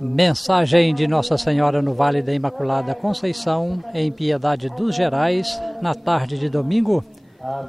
Mensagem de Nossa Senhora no Vale da Imaculada Conceição, em Piedade dos Gerais, na tarde de domingo,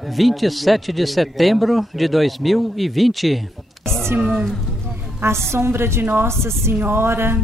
27 de setembro de 2020. A sombra de Nossa Senhora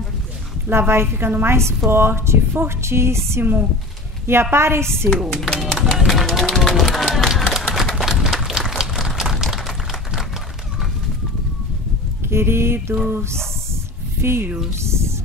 lá vai ficando mais forte, fortíssimo, e apareceu. Queridos filhos,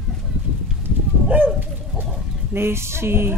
neste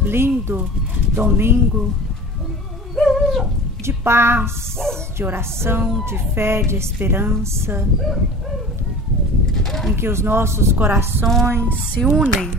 lindo domingo de paz, de oração, de fé, de esperança, em que os nossos corações se unem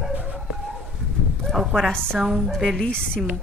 ao coração belíssimo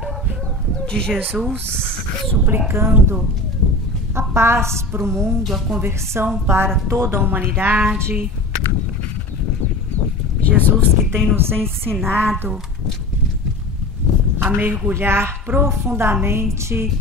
de Jesus, suplicando a paz para o mundo, a conversão para toda a humanidade. Jesus que tem nos ensinado a mergulhar profundamente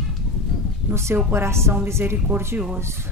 no seu coração misericordioso.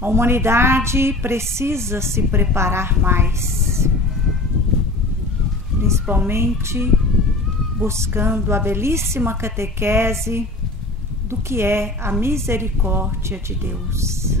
A humanidade precisa se preparar mais, principalmente buscando a belíssima catequese do que é a misericórdia de Deus.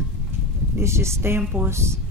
Nestes tempos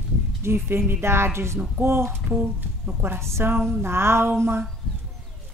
de enfermidades no corpo, no coração, na alma,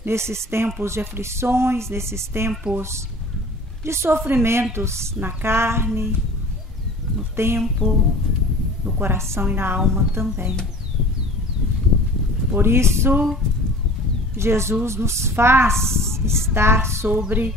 nesses tempos de aflições, nesses tempos de sofrimentos na carne, no tempo, no coração e na alma também. Por isso, Jesus nos faz estar sobre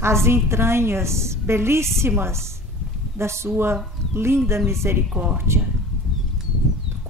as entranhas belíssimas da sua linda misericórdia.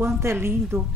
Quanto é lindo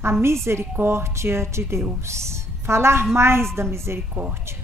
a misericórdia de Deus. Falar mais da misericórdia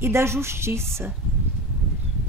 e da justiça,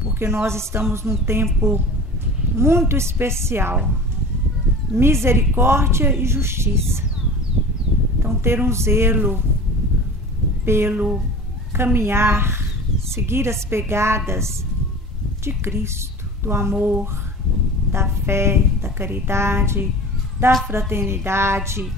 porque nós estamos num tempo muito especial. Misericórdia e justiça. Então, ter um zelo pelo caminhar seguir as pegadas de Cristo, do amor, da fé, da caridade, da fraternidade.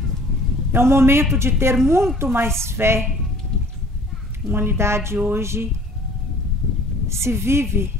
É um momento de ter muito mais fé. A humanidade hoje se vive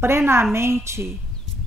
plenamente,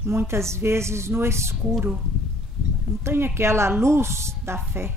muitas vezes no escuro. Não tem aquela luz da fé,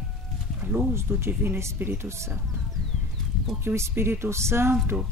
a luz do Divino Espírito Santo. Porque o Espírito Santo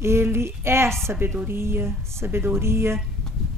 ele é sabedoria, sabedoria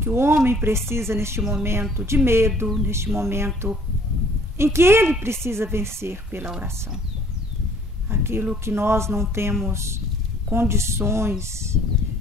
que o homem precisa neste momento de medo, neste momento em que ele precisa vencer pela oração. Aquilo que nós não temos condições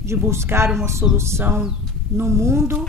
de buscar uma solução no mundo,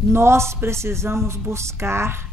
nós precisamos buscar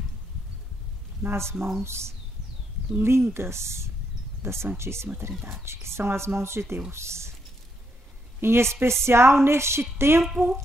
nas mãos lindas da Santíssima Trindade, que são as mãos de Deus em especial neste tempo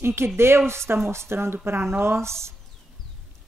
em que Deus está mostrando para nós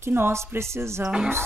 que nós precisamos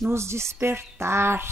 nos despertar.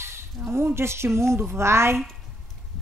Aonde este mundo vai,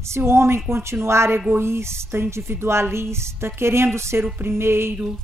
se o homem continuar egoísta, individualista, querendo ser o primeiro,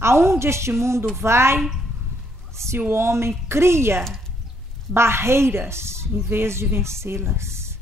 aonde este mundo vai, se o homem cria barreiras em vez de vencê-las.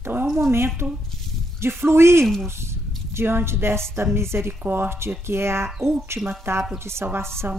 Então é um momento de fluirmos diante desta misericórdia, que é a última tábua de salvação.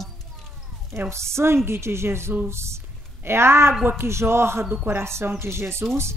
É o sangue de Jesus, é a água que jorra do coração de Jesus,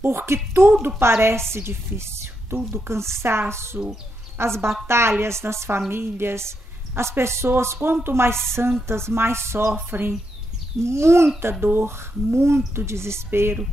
porque tudo parece difícil, tudo cansaço, as batalhas nas famílias, as pessoas, quanto mais santas, mais sofrem, muita dor, muito desespero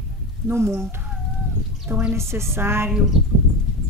no mundo. Então é necessário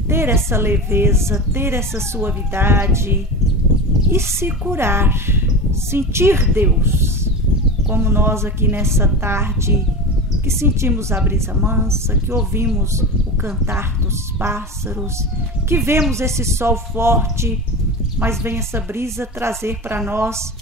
ter essa leveza, ter essa suavidade e se curar, sentir Deus, como nós aqui nessa tarde que sentimos a brisa mansa, que ouvimos o cantar dos pássaros, que vemos esse sol forte, mas vem essa brisa trazer para nós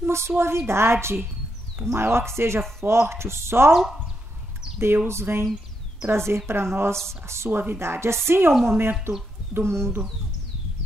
uma suavidade. Por maior que seja forte o sol, Deus vem trazer para nós a suavidade. Assim é o momento do mundo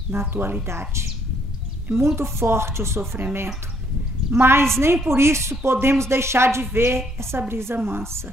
na atualidade. É muito forte o sofrimento, mas nem por isso podemos deixar de ver essa brisa mansa.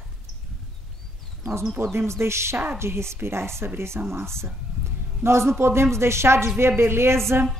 Nós não podemos deixar de respirar essa brisa mansa. Nós não podemos deixar de ver a beleza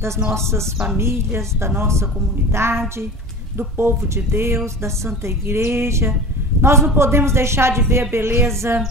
das nossas famílias, da nossa comunidade, do povo de Deus, da Santa Igreja. Nós não podemos deixar de ver a beleza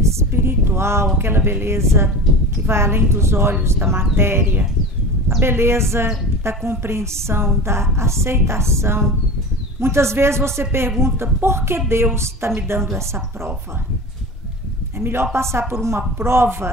espiritual, aquela beleza que vai além dos olhos da matéria, a beleza da compreensão, da aceitação. Muitas vezes você pergunta por que Deus está me dando essa prova. É melhor passar por uma prova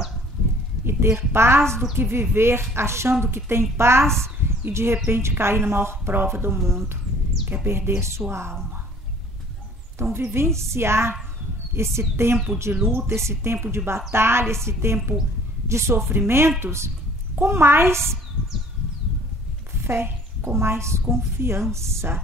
e ter paz do que viver achando que tem paz e de repente cair na maior prova do mundo, que é perder sua alma. Então, vivenciar esse tempo de luta, esse tempo de batalha, esse tempo de sofrimentos com mais fé, com mais confiança,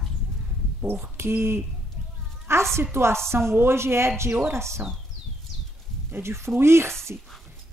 porque a situação hoje é de oração, é de fruir-se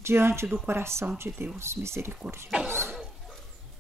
diante do coração de Deus misericordioso.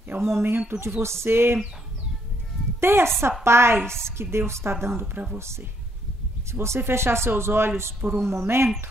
É o momento de você ter essa paz que Deus está dando para você. Se você fechar seus olhos por um momento,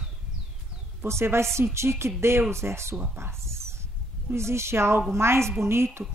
você vai sentir que Deus é a sua paz. Não existe algo mais bonito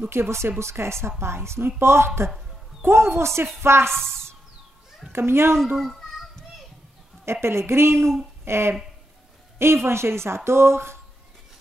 do que você buscar essa paz. Não importa como você faz, caminhando, é peregrino, é evangelizador,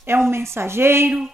é um mensageiro,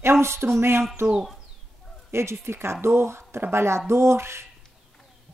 é um instrumento edificador, trabalhador,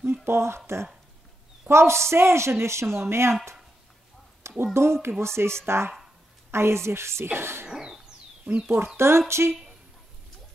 não importa qual seja neste momento o dom que você está a exercer. O importante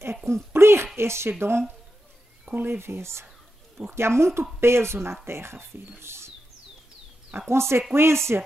é cumprir este dom com leveza, porque há muito peso na terra, filhos. A consequência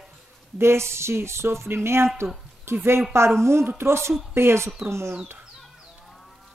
deste sofrimento que veio para o mundo trouxe um peso para o mundo.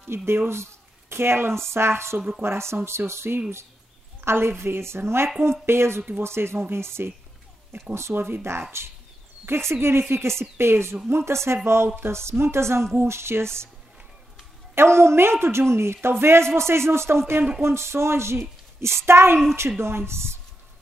E Deus quer lançar sobre o coração de seus filhos a leveza. Não é com peso que vocês vão vencer, é com suavidade. O que, que significa esse peso? Muitas revoltas, muitas angústias, é o momento de unir. Talvez vocês não estão tendo condições de estar em multidões,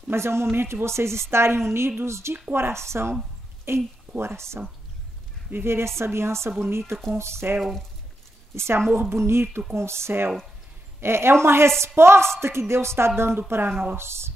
mas é o momento de vocês estarem unidos de coração em coração. Viver essa aliança bonita com o céu, esse amor bonito com o céu. É, é uma resposta que Deus está dando para nós.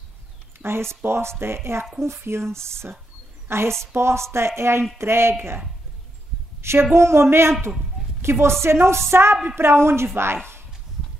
A resposta é, é a confiança. A resposta é a entrega. Chegou um momento que você não sabe para onde vai.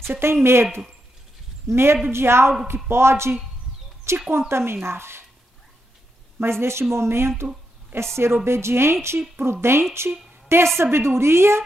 Você tem medo. Medo de algo que pode te contaminar. Mas neste momento é ser obediente, prudente, ter sabedoria,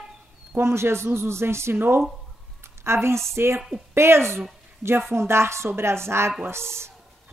como Jesus nos ensinou, a vencer o peso de afundar sobre as águas,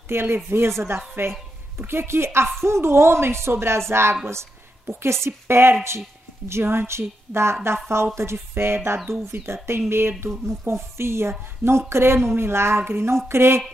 ter a leveza da fé. Por que, que afunda o homem sobre as águas? Porque se perde diante da, da falta de fé, da dúvida, tem medo, não confia, não crê no milagre, não crê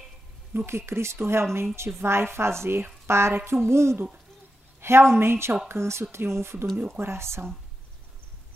no que Cristo realmente vai fazer para que o mundo realmente alcance o triunfo do meu coração.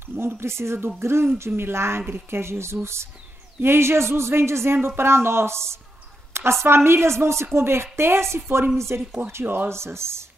O mundo precisa do grande milagre que é Jesus. E aí Jesus vem dizendo para nós: as famílias vão se converter se forem misericordiosas.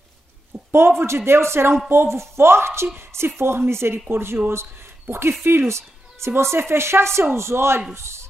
O povo de Deus será um povo forte se for misericordioso. Porque, filhos, se você fechar seus olhos,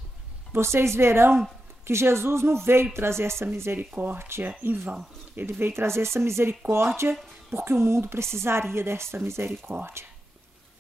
vocês verão que Jesus não veio trazer essa misericórdia em vão. Ele veio trazer essa misericórdia porque o mundo precisaria dessa misericórdia.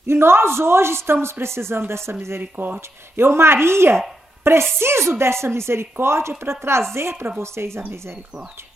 E nós hoje estamos precisando dessa misericórdia. Eu, Maria, preciso dessa misericórdia para trazer para vocês a misericórdia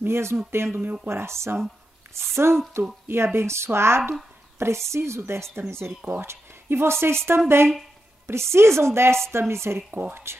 mesmo tendo meu coração santo e abençoado, preciso desta misericórdia. E vocês também precisam desta misericórdia.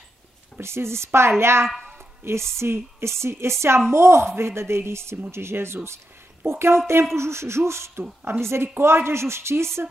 Precisa espalhar esse esse esse amor verdadeiríssimo de Jesus, porque é um tempo justo. A misericórdia e a justiça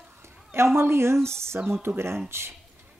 é uma aliança muito grande.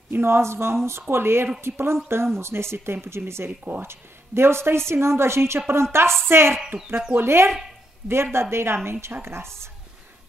E nós vamos colher o que plantamos nesse tempo de misericórdia. Deus está ensinando a gente a plantar certo para colher verdadeiramente a graça.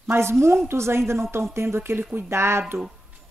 Mas muitos ainda não estão tendo aquele cuidado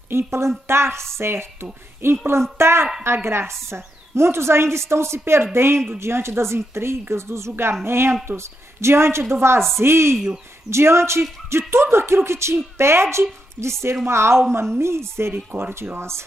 em plantar certo, em plantar a graça. Muitos ainda estão se perdendo diante das intrigas, dos julgamentos, diante do vazio, diante de tudo aquilo que te impede de ser uma alma misericordiosa.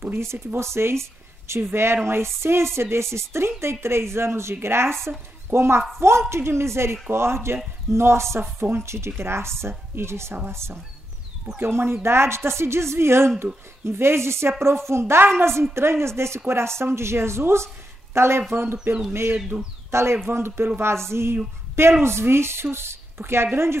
Por isso é que vocês tiveram a essência desses 33 anos de graça como a fonte de misericórdia, nossa fonte de graça e de salvação. Porque a humanidade está se desviando, em vez de se aprofundar nas entranhas desse coração de Jesus, está levando pelo medo, está levando pelo vazio, pelos vícios, porque a grande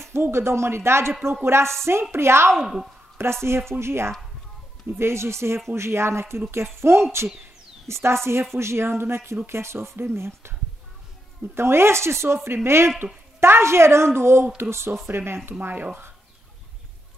fuga da humanidade é procurar sempre algo para se refugiar. Em vez de se refugiar naquilo que é fonte, está se refugiando naquilo que é sofrimento. Então, este sofrimento está gerando outro sofrimento maior.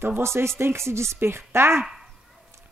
Então, vocês têm que se despertar,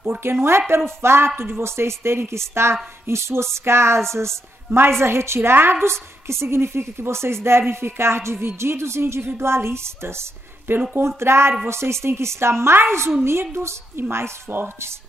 porque não é pelo fato de vocês terem que estar em suas casas mais retirados que significa que vocês devem ficar divididos e individualistas. Pelo contrário, vocês têm que estar mais unidos e mais fortes.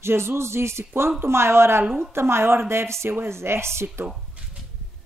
Jesus disse: quanto maior a luta, maior deve ser o exército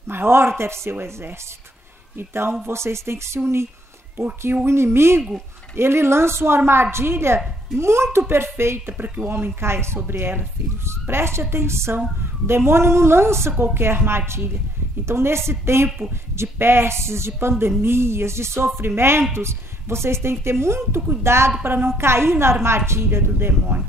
maior deve ser o exército. Então vocês têm que se unir, porque o inimigo ele lança uma armadilha muito perfeita para que o homem caia sobre ela, filhos. Preste atenção. O demônio não lança qualquer armadilha. Então, nesse tempo de pestes, de pandemias, de sofrimentos, vocês têm que ter muito cuidado para não cair na armadilha do demônio,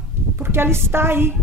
porque ela está aí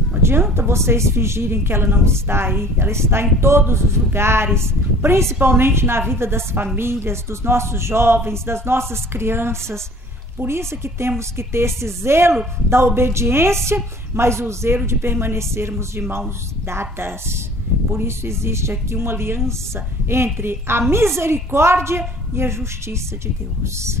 adianta vocês fingirem que ela não está aí. Ela está em todos os lugares, principalmente na vida das famílias, dos nossos jovens, das nossas crianças. Por isso que temos que ter esse zelo da obediência, mas o zelo de permanecermos de mãos dadas. Por isso existe aqui uma aliança entre a misericórdia e a justiça de Deus,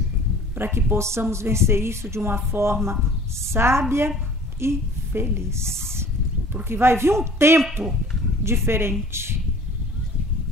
para que possamos vencer isso de uma forma sábia e feliz porque vai vir um tempo diferente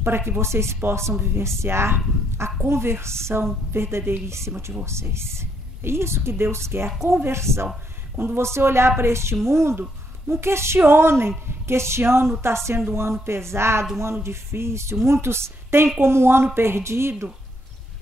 para que vocês possam vivenciar a conversão verdadeiríssima de vocês. É isso que Deus quer, a conversão. Quando você olhar para este mundo, não questionem que este ano está sendo um ano pesado, um ano difícil, muitos têm como um ano perdido.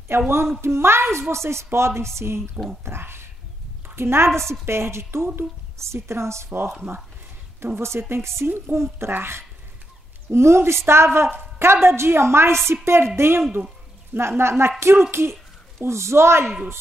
É o ano que mais vocês podem se encontrar. Porque nada se perde, tudo se transforma. Então você tem que se encontrar. O mundo estava cada dia mais se perdendo na, na, naquilo que os olhos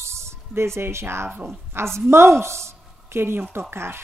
desejavam, as mãos queriam tocar.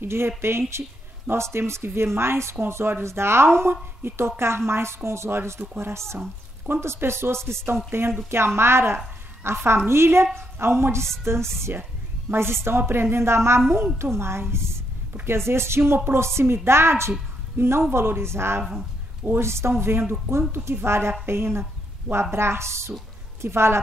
E de repente nós temos que ver mais com os olhos da alma e tocar mais com os olhos do coração. Quantas pessoas que estão tendo que amar a, a família a uma distância, mas estão aprendendo a amar muito mais porque às vezes tinha uma proximidade e não valorizavam. Hoje estão vendo quanto que vale a pena o abraço, que vale a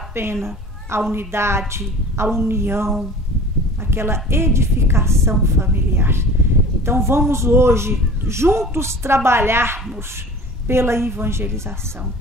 pena a unidade, a união, aquela edificação familiar. Então vamos hoje juntos trabalharmos pela evangelização,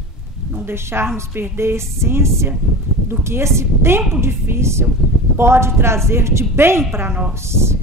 não deixarmos perder a essência do que esse tempo difícil pode trazer de bem para nós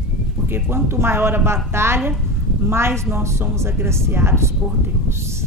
porque quanto maior a batalha, mais nós somos agraciados por Deus.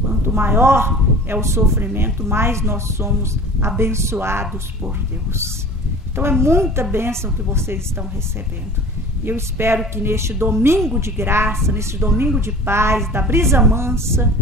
Quanto maior é o sofrimento, mais nós somos abençoados por Deus. Então é muita bênção que vocês estão recebendo. E eu espero que neste domingo de graça, neste domingo de paz, da brisa mansa,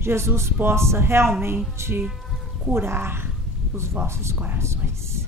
Jesus possa realmente curar os vossos corações.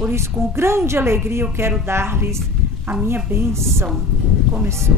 Por isso, com grande alegria, eu quero dar-lhes a minha bênção. Começou.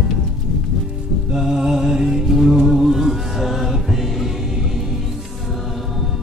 Dai-nos a bênção,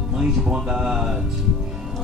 Mãe de bondade,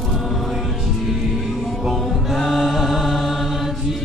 Mãe de bondade,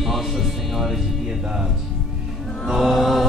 Nossa Senhora de piedade, Nossa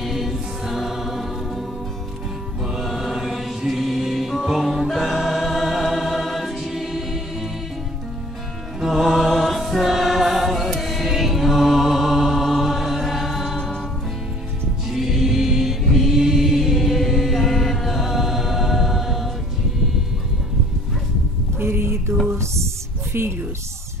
filhos,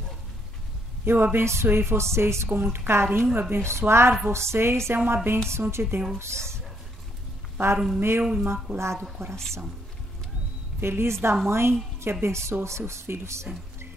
eu abençoei vocês com muito carinho. Abençoar vocês é uma bênção de Deus para o meu imaculado coração. Feliz da mãe que abençoa seus filhos sempre.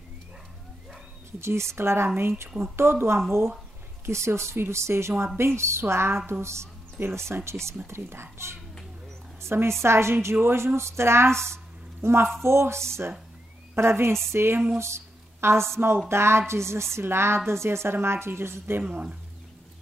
Que diz claramente, com todo o amor, que seus filhos sejam abençoados pela Santíssima Trindade. Essa mensagem de hoje nos traz uma força para vencermos as maldades, as ciladas e as armadilhas do demônio,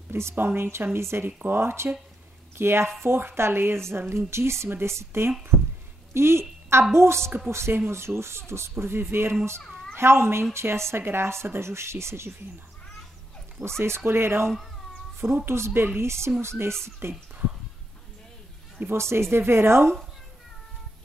principalmente a misericórdia, que é a fortaleza lindíssima desse tempo, e a busca por sermos justos, por vivermos realmente essa graça da justiça divina. Vocês colherão frutos belíssimos nesse tempo. E vocês deverão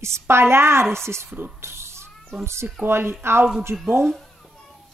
espalhar esses frutos. Quando se colhe algo de bom,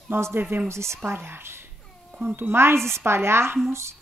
nós devemos espalhar. Quanto mais espalharmos,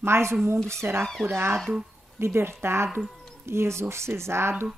mais o mundo será curado, libertado e exorcizado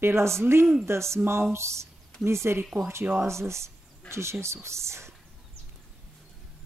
pelas lindas mãos misericordiosas de Jesus.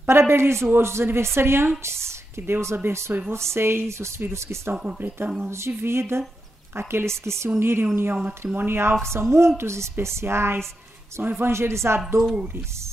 Parabenizo hoje os aniversariantes, que Deus abençoe vocês, os filhos que estão completando anos de vida, aqueles que se unirem em união matrimonial, que são muitos especiais, são evangelizadores,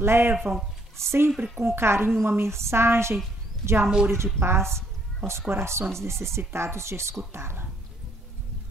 levam sempre com carinho uma mensagem de amor e de paz aos corações necessitados de escutá-la.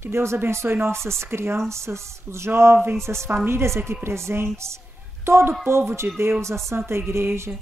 Que Deus abençoe nossas crianças, os jovens, as famílias aqui presentes, todo o povo de Deus, a Santa Igreja.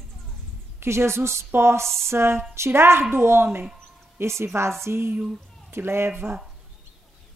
Que Jesus possa tirar do homem esse vazio que leva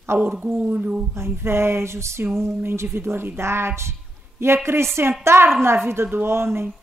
ao orgulho, à inveja, o ciúme, a individualidade e acrescentar na vida do homem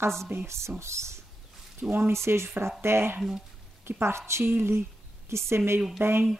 as bênçãos. Que o homem seja fraterno, que partilhe, que semeie o bem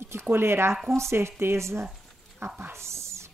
e que colherá com certeza a paz.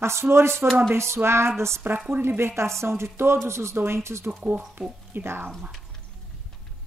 As flores foram abençoadas para a cura e libertação de todos os doentes do corpo e da alma.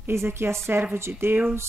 Eis aqui a serva de Deus,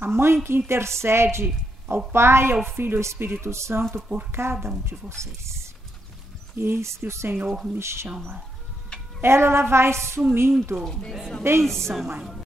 a mãe que intercede ao Pai, ao Filho e ao Espírito Santo por cada um de vocês. Eis que o Senhor me chama. Ela, ela vai sumindo. Bênção, mãe.